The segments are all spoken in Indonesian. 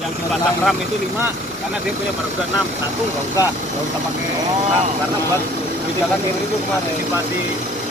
Yang dipasang ram itu lima, karena dia punya berudah enam. Satu nggak usah, nggak usah pakai ram, karena buat di jalan kiri itu antisipasi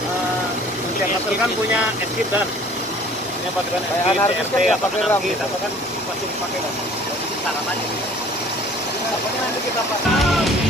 eh, Jakarta kan punya escape dan punya escape, anarkis CRT, kan apa pakai ram anarkis, apa kan pasti dipakai ram. Aja. Nanti kita pasang.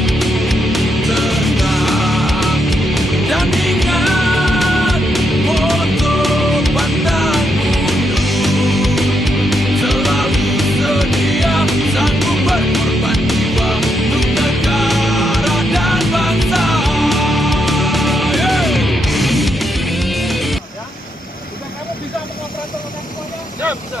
Ya, bisa.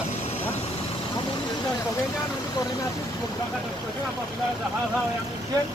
Amunisi dan sebagainya nanti koordinasi berangkat dan sebagainya apabila ada hal-hal yang urgent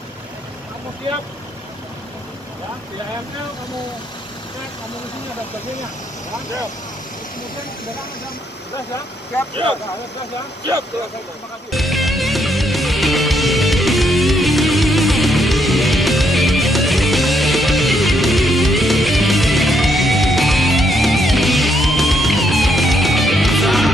kamu siap ya di AML kamu cek amunisinya dan sebagainya ya siap kemudian kendaraan ada jelas ya siap siap jelas ya siap terima kasih